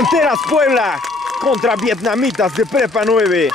Panteras Puebla contra Vietnamitas de Prepa 9.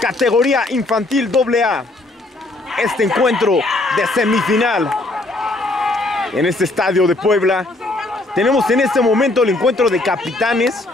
Categoría infantil AA. Este encuentro de semifinal en este estadio de Puebla. Tenemos en este momento el encuentro de capitanes.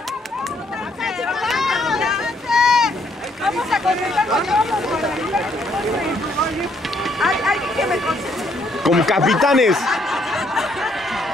Como capitanes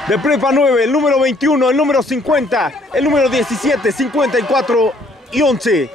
de Prepa 9, el número 21, el número 50, el número 17, 54 y 11.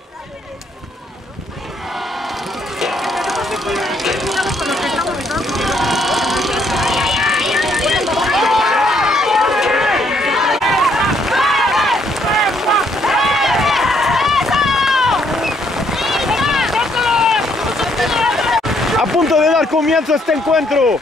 A punto de dar comienzo a este encuentro,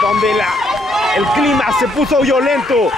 donde la, el clima se puso violento,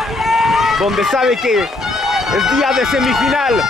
donde sabe que es día de semifinal.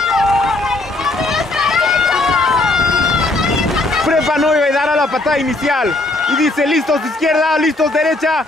Prepa 9 dará la patada inicial y dice listos izquierda, listos derecha.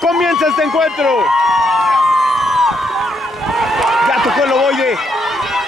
Comienza este encuentro. Ya tocó el ovoide.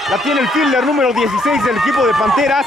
La tiene el fielder número 16 del equipo de Panteras.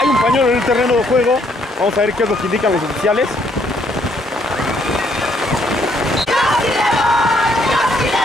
Hay un pañuelo en el terreno de juego. Vamos a ver qué es lo que indican los oficiales.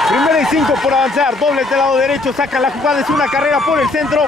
Primera y cinco por avanzar. Dobles del lado derecho. Saca la jugada. Es una carrera por el centro.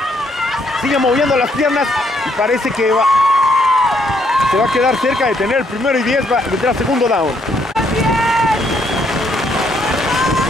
Sigue moviendo las piernas. Y parece que va, se va a quedar cerca de tener el primero y 10. Vendrá segundo down.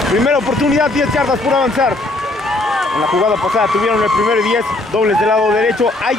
Primera oportunidad. 10 yardas por avanzar. En la jugada pasada tuvieron el primero y 10. Dobles del lado derecho. Hay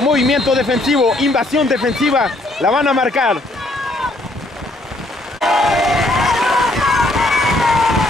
movimiento defensivo. Invasión defensiva. La van a marcar.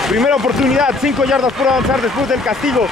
Primera oportunidad, 5 yardas por avanzar después del castigo.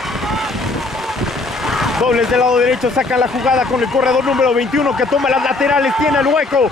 Dobles del lado derecho, sacan la jugada con el corredor número 21 que toma las laterales, tiene el hueco.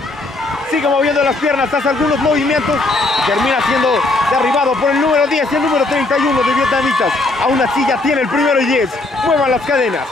Sigue moviendo las piernas, hace algunos movimientos. Termina siendo derribado por el número 10 y el número 31 de Vietnamitas. Aún así ya tiene el primero y 10. Muevan las cadenas.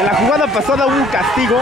En la jugada pasada hubo un castigo.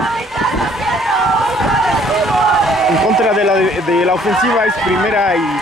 En contra de la, de la ofensiva es primera y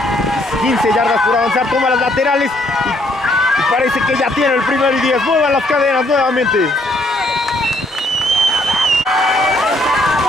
15 yardas por avanzar, toma las laterales y, parece que ya tiene el primero y 10. Muevan las cadenas nuevamente.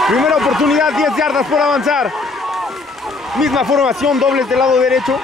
Primera oportunidad, 10 yardas por avanzar. Misma formación, dobles del lado derecho.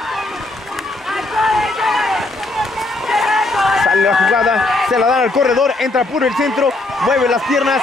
La jugada, se la dan al corredor, entra por el centro, mueve las piernas.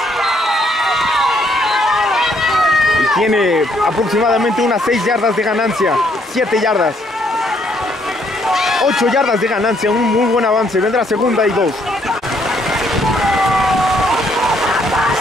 Y tiene aproximadamente unas 6 yardas de ganancia, 7 yardas. 8 yardas de ganancia, un muy buen avance. Vendrá segunda y dos.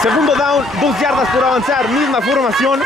Segundo down, 2 yardas por avanzar, misma formación.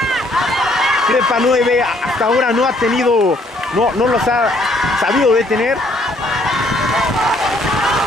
Crepa 9 hasta ahora no ha tenido, no, no los ha sabido detener.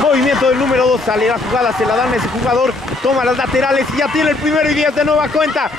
Movimiento del número 2, sale la jugada, se la dan a ese jugador, toma las laterales y ya tiene el primero y 10 de nueva cuenta.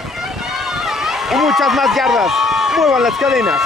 Y muchas más yardas. Muevan las cadenas.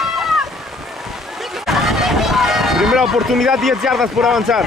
Primera oportunidad, 10 yardas por avanzar.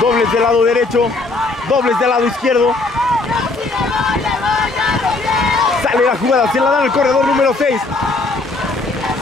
Dobles del lado derecho, dobles del lado izquierdo. Sale la jugada, se la dan al corredor número 6.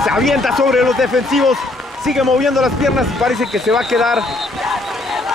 Se avienta sobre los defensivos, sigue moviendo las piernas y parece que se va a quedar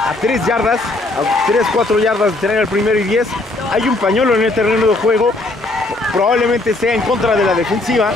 a 3 yardas, a 3, 4 yardas de tener el primero y 10. Hay un pañuelo en el terreno de juego, probablemente sea en contra de la defensiva.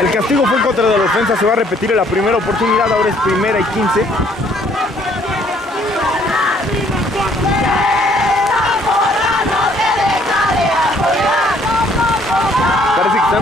El castigo fue en contra de la ofensa, se va a repetir en la primera oportunidad, ahora es primera y 15.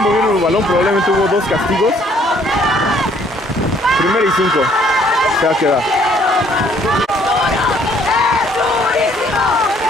Moviendo el balón, probablemente hubo dos castigos. Primera y 5, se va a quedar.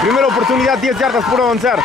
Primera oportunidad, 10 yardas por avanzar.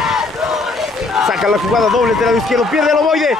Saca la jugada doble del lado izquierdo, pierde el ovoide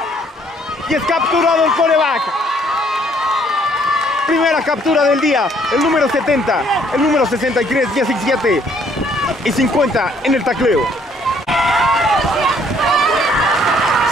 y es capturado el coreback. Primera captura del día, el número 70, el número 63, 17 y 50 en el tacleo.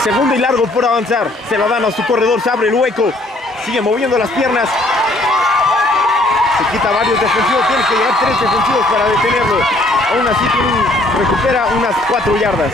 Segundo y largo por avanzar. Se la dan a su corredor, se abre el hueco. Sigue moviendo las piernas. Se quita varios defensivos. Tiene que llegar tres defensivos para detenerlo. Aún así recupera unas cuatro yardas.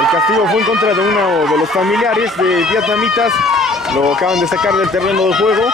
El castigo fue en contra de uno de los familiares de vietnamitas. Lo acaban de sacar del terreno de juego.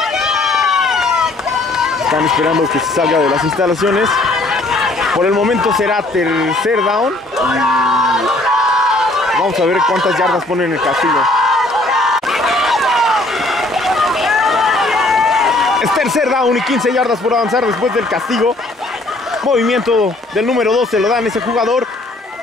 Están esperando que se salga de las instalaciones. Por el momento será tercer down. Vamos a ver cuántas yardas ponen el castigo. Es tercer down y 15 yardas por avanzar después del castigo. Movimiento del número 12 lo dan ese jugador.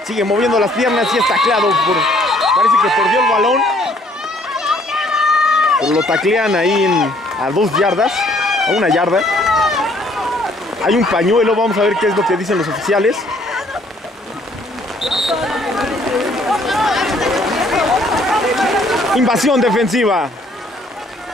Sigue moviendo las piernas y está tacleado. Parece que perdió el balón. lo taclean ahí a dos yardas, a una yarda. Hay un pañuelo, vamos a ver qué es lo que dicen los oficiales. Invasión defensiva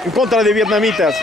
en contra de vietnamitas.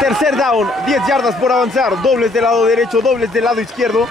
Tercer down, 10 yardas por avanzar, dobles del lado derecho, dobles del lado izquierdo.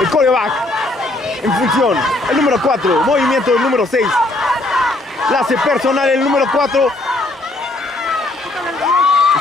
El coreback en función. El número 4. Movimiento del número 6. Clase personal el número 4.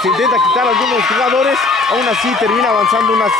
Se intenta quitar algunos jugadores. Aún así termina avanzando unas.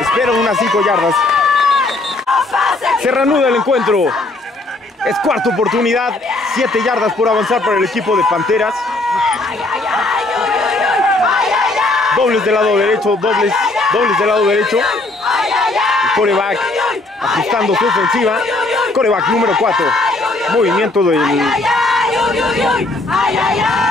Espero unas 5 yardas. Se reanuda el encuentro. Es cuarta oportunidad. 7 yardas por avanzar para el equipo de Panteras. Dobles del lado derecho, dobles, dobles del lado derecho coreback ajustando su ofensiva. Coreback número 4. Movimiento del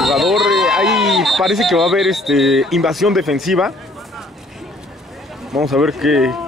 jugador. Ahí parece que va a haber este, invasión defensiva. Vamos a ver qué.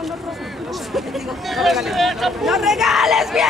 ¡No regales bien!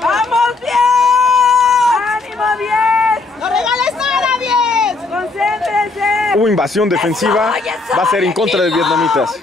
¡Vamos bien! ¡Ánimo bien! ¡No regales nada bien! ¡Concéntrese! Hubo invasión defensiva. Va a ser en contra de vietnamitas.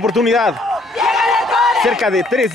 oportunidad. Cerca de 3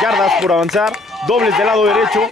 yardas por avanzar. Dobles del lado derecho.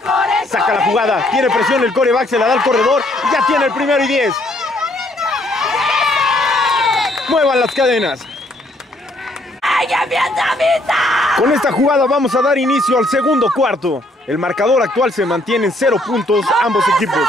Saca la jugada. Tiene presión el coreback. Se la da al corredor. Ya tiene el primero y 10. Muevan las cadenas. Con esta jugada vamos a dar inicio al segundo cuarto. El marcador actual se mantiene en cero puntos ambos equipos.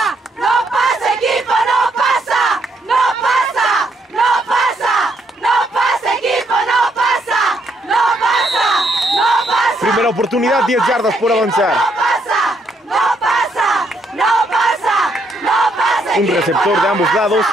Primera oportunidad, 10 yardas por avanzar. No pasa, no pasa, no pasa, no pasa. Un receptor de ambos lados.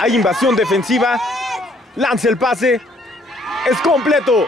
Hay invasión defensiva. Lanza el pase. Es completo.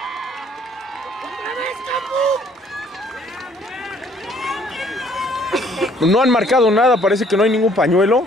No han marcado nada, parece que no hay ningún pañuelo.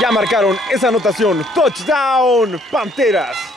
Ya marcaron esa anotación. Touchdown, Panteras.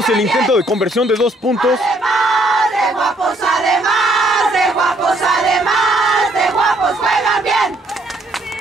Tenemos el intento de conversión de dos puntos. Además de guapos, además de guapos, además de guapos, juegan bien.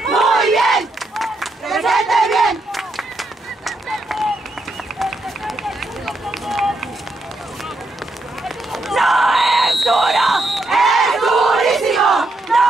Muy bien. Presente bien. No es duro, es durísimo. No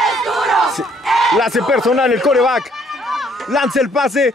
es duro. La hace personal el coreback. Lanza el pase.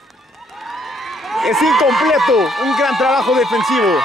Es incompleto. Un gran trabajo defensivo.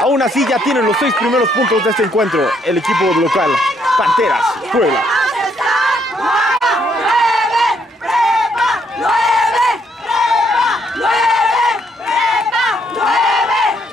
Aún así ya tienen los seis primeros puntos de este encuentro. El equipo local. Panteras, Puebla.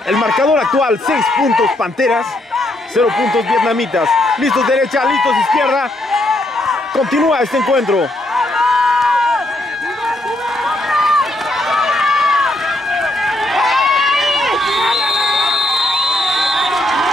El marcador actual, 6 puntos Panteras, 0 puntos Vietnamitas. Listos derecha, listos izquierda. Continúa este encuentro.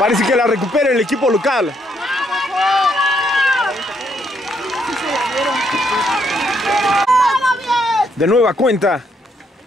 Parece que la recupera el equipo local. De nueva cuenta,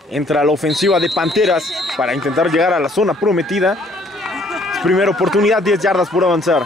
entra la ofensiva de Panteras para intentar llegar a la zona prometida. Primera oportunidad, 10 yardas por avanzar.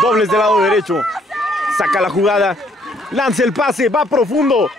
Dobles del lado derecho. Saca la jugada. Lanza el pase, va profundo.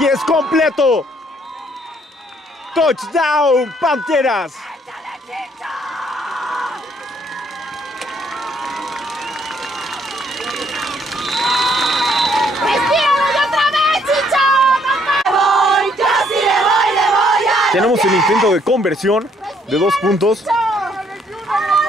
Y es completo. Touchdown, Panteras. ¡Respíralo y otra vez, Chicho! ¡No voy! ¡Yo sí le voy, le voy a... Tenemos el intento de conversión de dos puntos.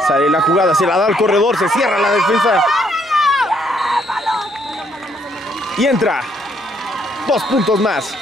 Sale la jugada, se la da al corredor, se cierra la defensa. Y entra. Dos puntos más.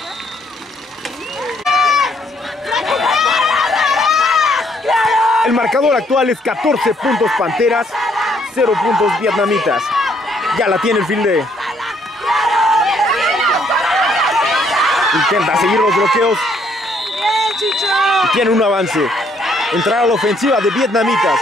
El marcador actual es 14 puntos Panteras, 0 puntos Vietnamitas. Ya la tiene el filde. Intenta seguir los bloqueos. Y tiene un avance. Entrará a la ofensiva de Vietnamitas.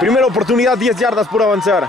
Primera oportunidad, 10 yardas por avanzar.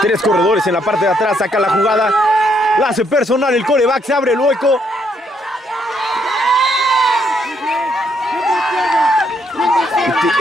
Tres corredores en la parte de atrás, saca la jugada. La hace personal, el coreback se abre el hueco.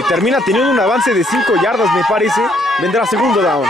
Termina teniendo un avance de 5 yardas, me parece. Vendrá segundo down.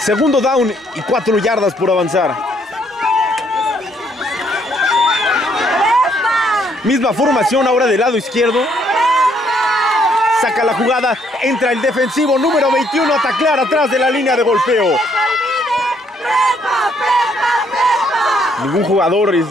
Segundo down y 4 yardas por avanzar. Misma formación ahora del lado izquierdo. Saca la jugada, entra el defensivo número 21 a taclear atrás de la línea de golpeo. Ningún jugador es-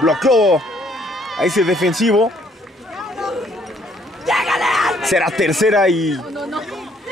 bloqueó a ese defensivo. Será tercera y, No, no.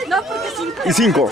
No, porque sí. y cinco.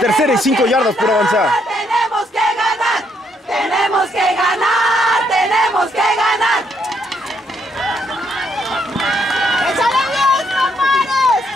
Tercera y cinco yardas por avanzar. Tenemos que ganar. Tenemos que ganar. Tenemos que ganar.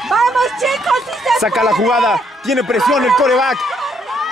¡Vamos, chicos! ¡Sí se Saca la jugada, tiene presión el coreback.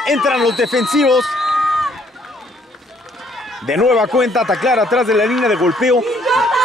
Entran los defensivos. De nueva cuenta, a taclear atrás de la línea de golpeo.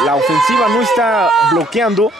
La ofensiva no está bloqueando.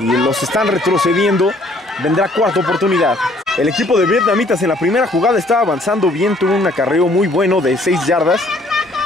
Y los están retrocediendo. Vendrá cuarta oportunidad. El equipo de Vietnamitas en la primera jugada estaba avanzando bien. Tuvo un acarreo muy bueno de 6 yardas.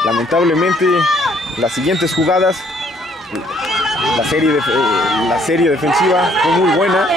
Lamentablemente, las siguientes jugadas la serie, eh, la serie defensiva fue muy buena.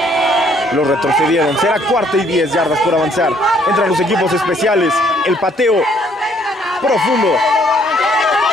Los retrocedieron. Será cuarta y 10 yardas por avanzar. Entran los equipos especiales. El pateo profundo.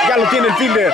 Ya lo tiene el fielder.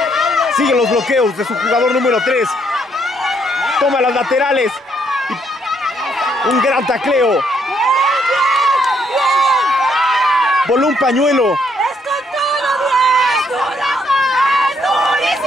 Sigue los bloqueos de su jugador número 3. Toma las laterales. Un gran tacleo. Voló un pañuelo.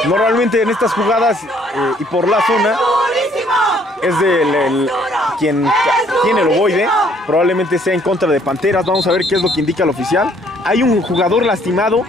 Normalmente en estas jugadas eh, y por la zona es del el- quien tiene el ovoide. Probablemente sea en contra de Panteras. Vamos a ver qué es lo que indica el oficial. Hay un jugador lastimado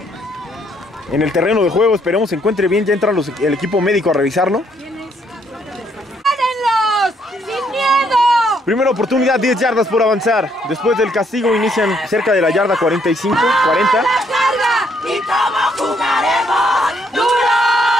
en el terreno de juego. Esperemos se encuentre bien. Ya entra los- el equipo médico a revisarlo. ¡Sin miedo! Primera oportunidad, 10 yardas por avanzar. Después del castigo inician cerca de la yarda 45, 40. ¡La carga! ¿Y cómo jugaremos? ¡Duro,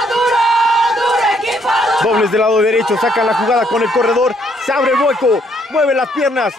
duro, duro, equipo! Dobles del lado derecho, sacan la jugada con el corredor. Se abre el hueco, mueve las piernas.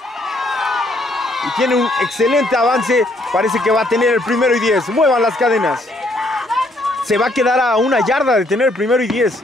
Y tiene un excelente avance. Parece que va a tener el primero y 10. Muevan las cadenas. Se va a quedar a una yarda de tener el primero y 10.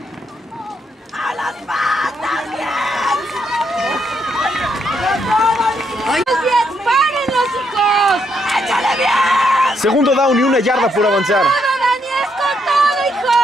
¡Oye, bien! ¡Párenlos, hijos! ¡Échale bien! Segundo down y una yarda por avanzar. ¡Todo, Dani! ¡Es con todo, hijo!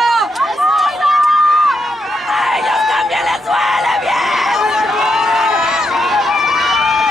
¡A ellos también les duele bien!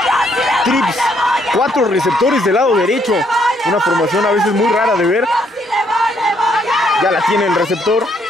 ¡Yo sí le voy, Trips, cuatro receptores del lado derecho. Una formación a veces muy rara de ver. ¡Yo sí le voy, le voy a- Ya la tiene el receptor. ¡Sí le voy,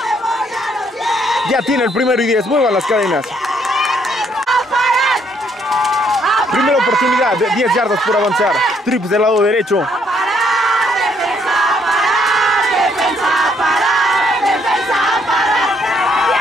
le voy a los diez! Ya tiene el primero y 10. Muevan las cadenas. ¡A parar! ¡A Primera oportunidad, de 10 yardas por avanzar. Trips del lado derecho.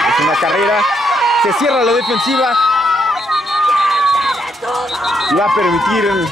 Es una carrera. Se cierra la defensiva va a permitir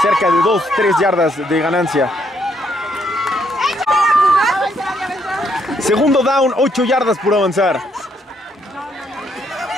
cerca de 2, 3 yardas de ganancia. Segundo down, 8 yardas por avanzar.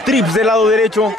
Trips del lado derecho.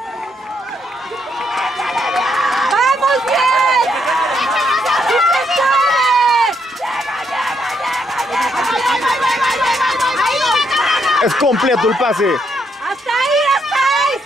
Es completo el pase. ¡Hasta ahí!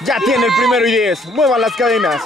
Ya tiene el primero y 10. Muevan las cadenas.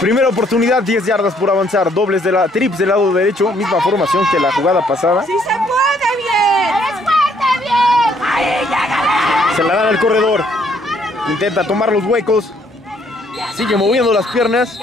Primera oportunidad, 10 yardas por avanzar. Dobles de la trips del lado derecho. Misma formación que la jugada pasada. ¡Sí se puede bien! ¡Eres fuerte bien! ¡Ahí, llégale! Se la dan al corredor. Intenta tomar los huecos. Sigue moviendo las piernas.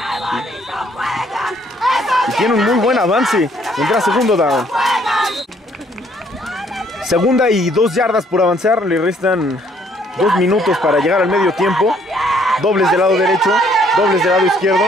Y tiene un muy buen avance. Entra segundo down. Segunda y dos yardas por avanzar. Le restan dos minutos para llegar al medio tiempo. Dobles del lado derecho. Dobles del lado izquierdo.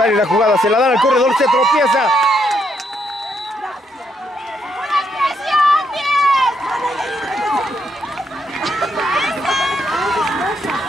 Sale la jugada. Se la dan al corredor. Se tropieza.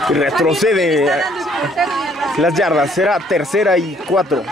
Y retrocede las yardas. Será tercera y cuatro.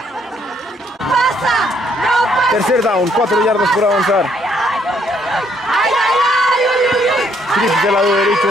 Tercer down. Cuatro yardas por avanzar. Trips del lado derecho.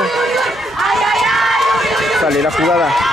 Sale la jugada.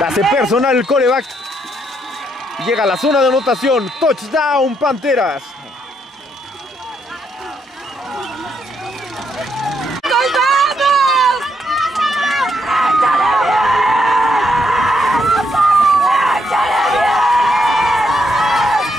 La personal el coreback. Llega a la zona de anotación. Touchdown, Panteras.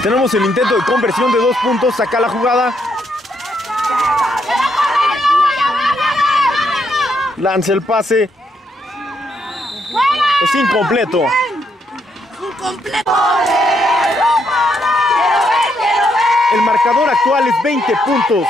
Tenemos el intento de conversión de dos puntos. Saca la jugada. Lanza el pase. Es incompleto. El marcador actual es 20 puntos.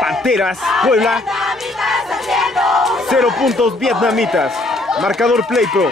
Panteras, Puebla, Vietnamitas haciendo un 0 puntos vietnamitas. Marcador Play Pro.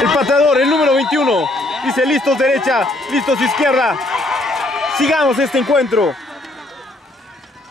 El pateador, el número 21. Dice listos derecha, listos izquierda. Sigamos este encuentro.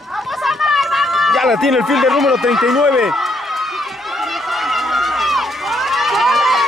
¡Vamos a amar, vamos! Ya la tiene el fielder número 39.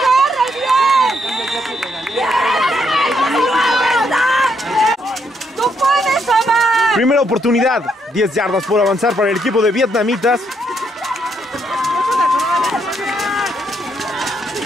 ¡Corre, bien! ¡Bien! ¡Tú puedes, Omar! Primera oportunidad, 10 yardas por avanzar para el equipo de vietnamitas.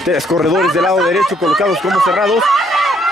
Tres corredores del lado derecho colocados como cerrados.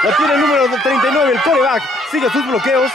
La tiene el número 39, el coreback. Sigue sus bloqueos.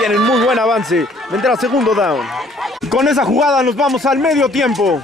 Tienen muy buen avance. Vendrá segundo down. Con esa jugada nos vamos al medio tiempo.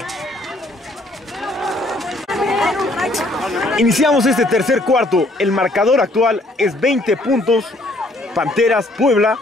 Iniciamos este tercer cuarto. El marcador actual es 20 puntos. Panteras Puebla.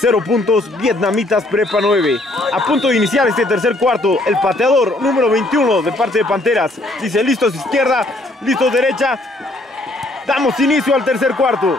0 puntos. Vietnamitas Prepa 9. A punto de iniciar este tercer cuarto. El pateador número 21 de parte de Panteras. Dice listos izquierda, listos derecha. Damos inicio al tercer cuarto.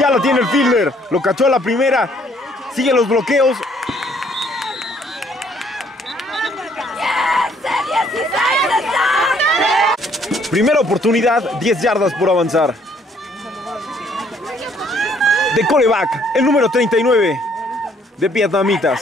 Ya la tiene el fielder. Lo cachó a la primera. Sigue los bloqueos. Primera oportunidad, 10 yardas por avanzar. De coreback, el número 39 de Vietnamitas.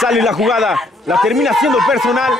Sale la jugada, la termina siendo personal.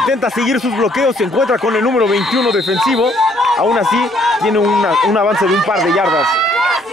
Intenta seguir sus bloqueos, se encuentra con el número 21 defensivo. Aún así, tiene un avance de un par de yardas.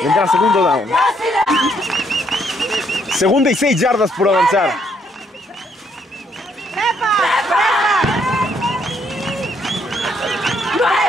Vendrá segundo down. Segunda y 6 yardas por avanzar.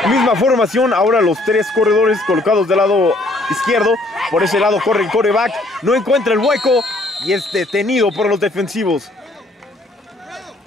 Misma formación, ahora los tres corredores colocados del lado izquierdo. Por ese lado corre el coreback, no encuentra el hueco y es detenido por los defensivos.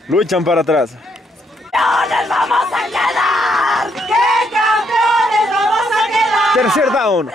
Lo echan para atrás. ¡Campeones vamos a quedar! ¡Qué campeones vamos a quedar! Tercer down.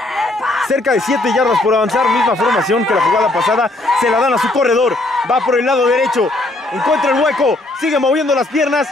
Cerca de 7 yardas por avanzar, misma formación que la jugada pasada. Se la dan a su corredor. Va por el lado derecho. Encuentra el hueco. Sigue moviendo las piernas.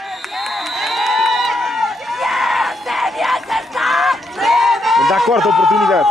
Da cuarta oportunidad.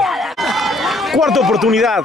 Cuarta oportunidad.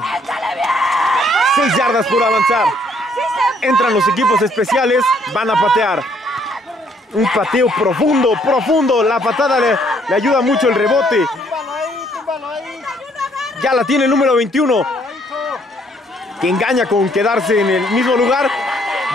6 yardas por avanzar. Entran los equipos especiales. Van a patear. Un pateo profundo, profundo. La patada le, le ayuda mucho el rebote. Ya la tiene el número 21. Que engaña con quedarse en el mismo lugar.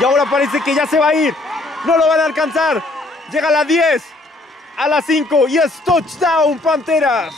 Y ahora parece que ya se va a ir. No lo van a alcanzar. Llega a la 10. a las 5 y es touchdown Panteras.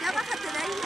Ya bájate de ahí.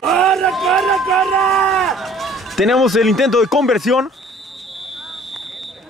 ¡Corre, corre, corre! Tenemos el intento de conversión.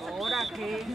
¿Ahora qué?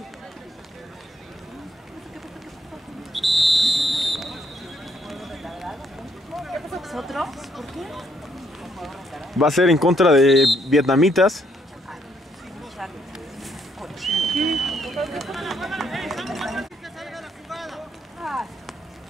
¿Nosotros? ¿Por qué? Va a ser en contra de vietnamitas.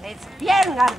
Es bien largo.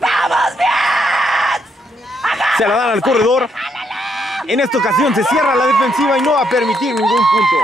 ¡Vamos bien! Se la dan al corredor. En esta ocasión se cierra la defensiva y no va a permitir ningún punto.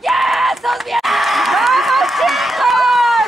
¡Ya! ¡Sos bien! ¡Vamos, chicos!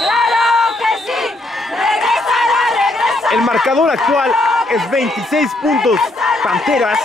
¡Claro que sí! El marcador actual es 26 puntos Panteras,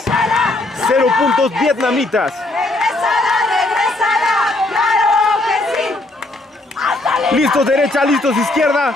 0 puntos Vietnamitas. ¡Regrésala, regrésala! ¡Claro que sí! Listos derecha, listos izquierda.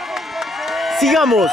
Sigamos.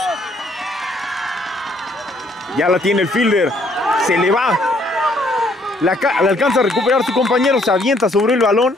Ya la tiene el fielder. Se le va. La, ca- la alcanza a recuperar su compañero. Se avienta sobre el balón.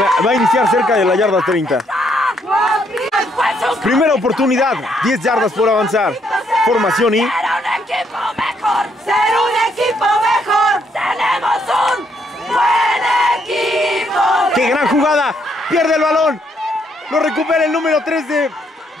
Va- Va a iniciar cerca de la yarda 30. ¡Fue su Primera oportunidad. 10 yardas por avanzar. Formación y Ser un equipo mejor, ser un equipo mejor. Tenemos un buen equipo. ¡Qué gran jugada! Pierde el balón. Lo recupera el número 3 de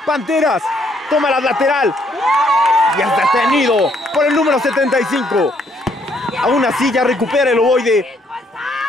Panteras. Toma la lateral. Y es detenido por el número 75. Aún así ya recupera el ovoide.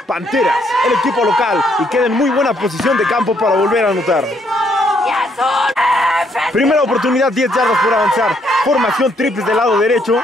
Panteras, el equipo local. Y queda en muy buena posición de campo para volver a anotar. Primera oportunidad, 10 yardas por avanzar. Formación triples del lado derecho.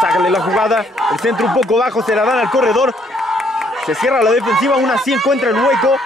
Sácale la jugada. El centro un poco bajo, se la dan al corredor. Se cierra la defensiva, aún así encuentra el hueco.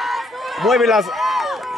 Mueve las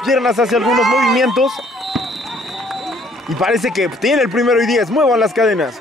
piernas hacia algunos movimientos. Y parece que tiene el primero y 10. Muevan las cadenas.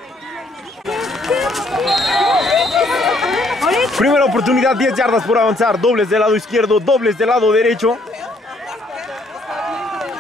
Primera oportunidad, 10 yardas por avanzar. Dobles del lado izquierdo, dobles del lado derecho.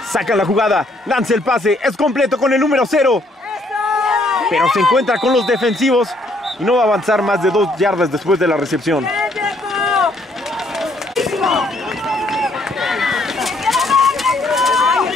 Saca la jugada, lanza el pase, es completo con el número 0. Pero se encuentra con los defensivos y no va a avanzar más de dos yardas después de la recepción.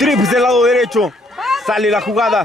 Trips del lado derecho. Sale la jugada.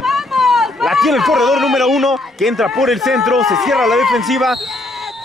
La tiene el corredor número uno que entra por el centro. Se cierra la defensiva.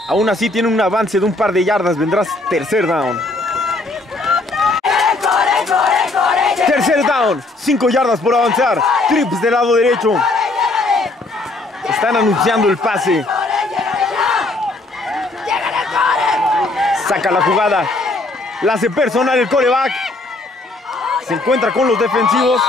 Aún así tiene un avance de un par de yardas. Vendrá tercer down. Tercer down. Cinco yardas por avanzar. Trips del lado derecho. Están anunciando el pase. Saca la jugada. La hace personal el coreback. Se encuentra con los defensivos.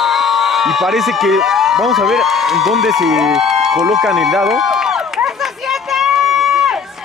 Y parece que vamos a ver en dónde se colocan el dado.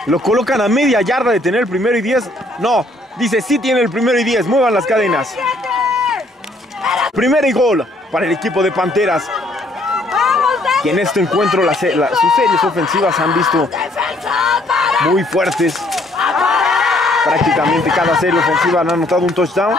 Lo colocan a media yarda de tener el primero y 10. No, dice sí tiene el primero y 10. Muevan las cadenas. Primera y gol para el equipo de Panteras. Que en este encuentro la- sus series ofensivas han visto muy fuertes. Prácticamente cada serie ofensiva han anotado un touchdown.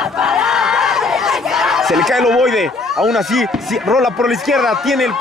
Se le cae el ovoide. Aún así, sí, rola por la izquierda. Tiene el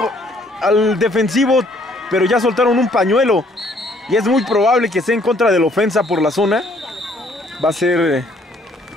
al defensivo, pero ya soltaron un pañuelo. Y es muy probable que sea en contra de la ofensa por la zona. Va a ser eh,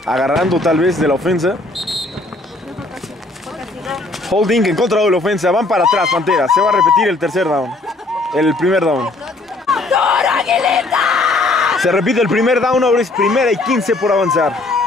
agarrando tal vez de la ofensa. Holding en contra de la ofensa. Van para atrás, Panteras. Se va a repetir el tercer down. El primer down. Se repite el primer down, ahora es primera y 15 por avanzar.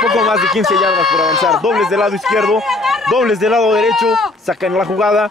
Poco más de 15 yardas por avanzar. Dobles del lado izquierdo, dobles del lado derecho. Sacan la jugada.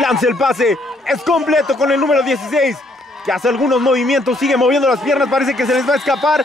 Lanza el pase. Es completo con el número 16. Que hace algunos movimientos, sigue moviendo las piernas. Parece que se les va a escapar.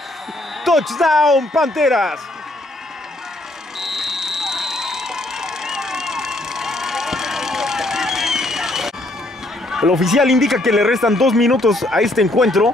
Touchdown, Panteras. El oficial indica que le restan dos minutos a este encuentro.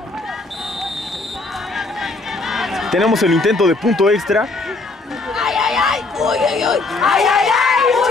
Tenemos el intento de punto extra. Ay.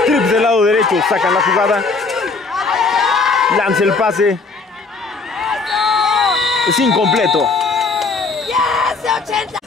Trips del lado derecho, sacan la jugada. Lanza el pase. Es incompleto. Yes, 80.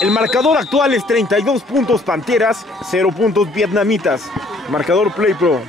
El marcador actual es 32 puntos Panteras, 0 puntos Vietnamitas. Marcador Play Pro.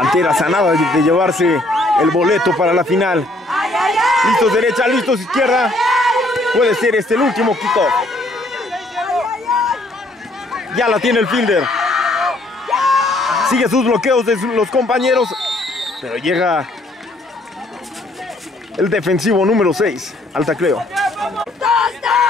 Panteras a nada de llevarse el boleto para la final. Listos derecha, listos izquierda. Puede ser este el último kickoff. Ya la tiene el fielder. Sigue sus bloqueos de los compañeros. Pero llega el defensivo número 6 al tacleo.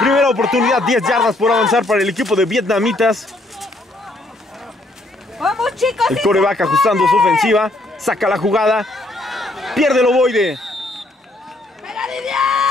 Primera oportunidad, 10 yardas por avanzar para el equipo de vietnamitas. Vamos, chicos. El coreback ajustando su ofensiva. Saca la jugada. Pierde el ovoide.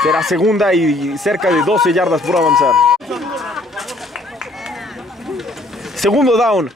Será segunda y cerca de 12 yardas por avanzar. Segundo down.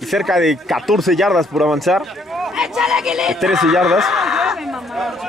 Y cerca de 14 yardas por avanzar. Échale, Aguilita. 13 yardas.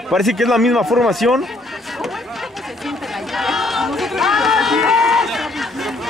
Parece que es la misma formación.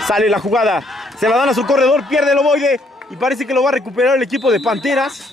Sale la jugada. Se la dan a su corredor. Pierde el ovoide. Y parece que lo va a recuperar el equipo de Panteras.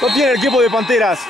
Lo tiene el equipo de Panteras.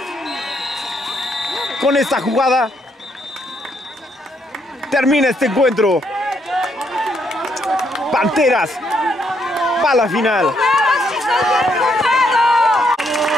Con esta jugada. Termina este encuentro. Panteras. Va a la final.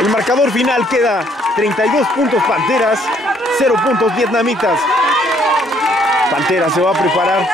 El marcador final queda 32 puntos Panteras, 0 puntos Vietnamitas. Panteras se va a preparar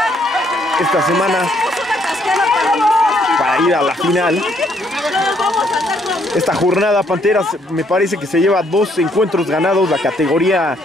esta semana Puso una cascada para nosotros. para ir a la final. Esta jornada Panteras me parece que se lleva dos encuentros ganados, la categoría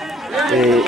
eh,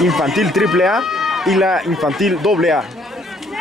infantil AAA y la infantil AA.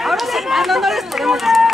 Ahora sí.